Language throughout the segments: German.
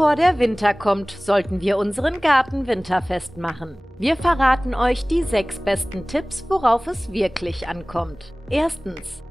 Bevor der Winter kommt, sollten wir unseren Garten winterfest machen. Wir verraten euch die sechs besten Tipps, worauf es wirklich ankommt. Erstens.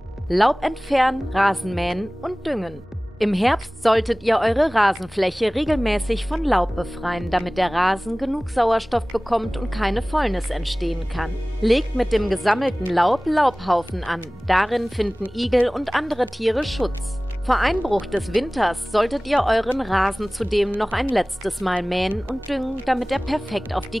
Laub entfernen, Rasenmähen und düngen. Im Herbst solltet ihr eure Rasenfläche regelmäßig von Laub befreien, damit der Rasen genug Sauerstoff bekommt und keine Fäulnis entstehen kann. Legt mit dem gesammelten Laub Laubhaufen an. Darin finden Igel und andere Tiere Schutz. Vor Einbruch des Winters solltet ihr euren Rasen zudem noch ein letztes Mal mähen und düngen, damit er perfekt auf die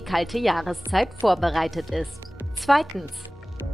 kalte Jahreszeit vorbereitet ist. Zweitens.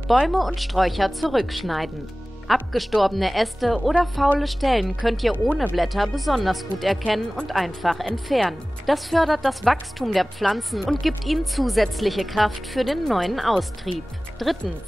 Bäume und Sträucher zurückschneiden. Abgestorbene Äste oder faule Stellen könnt ihr ohne Blätter besonders gut erkennen und einfach entfernen. Das fördert das Wachstum der Pflanzen und gibt ihnen zusätzliche Kraft für den neuen Austrieb. Drittens.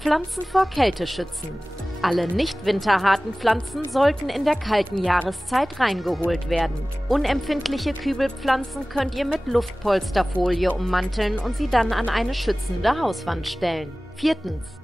Pflanzen vor Kälte schützen. Alle nicht winterharten Pflanzen sollten in der kalten Jahreszeit reingeholt werden. Unempfindliche Kübelpflanzen könnt ihr mit Luftpolsterfolie ummanteln und sie dann an eine schützende Hauswand stellen. Viertens.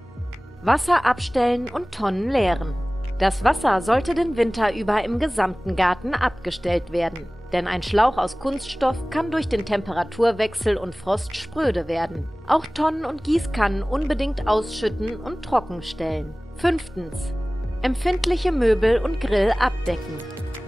Wasser abstellen und Tonnen leeren. Das Wasser sollte den Winter über im gesamten Garten abgestellt werden, denn ein Schlauch aus Kunststoff kann durch den Temperaturwechsel und Frost spröde werden. Auch Tonnen und Gießkannen unbedingt ausschütten und trockenstellen. Fünftens. Empfindliche Möbel und Grill abdecken.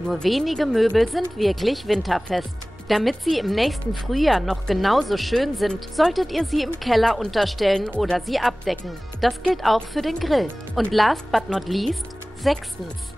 Nur wenige Möbel sind wirklich winterfest. Damit sie im nächsten Frühjahr noch genauso schön sind, solltet ihr sie im Keller unterstellen oder sie abdecken. Das gilt auch für den Grill. Und last but not least, sechstens.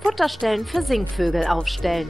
Futterstellen für Singvögel aufstellen.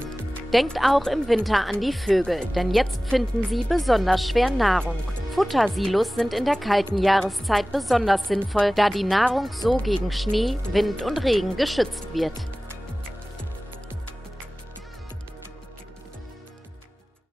Denkt auch im Winter an die Vögel, denn jetzt finden sie besonders schwer Nahrung. Futtersilos sind in der kalten Jahreszeit besonders sinnvoll, da die Nahrung so gegen Schnee, Wind und Regen geschützt wird.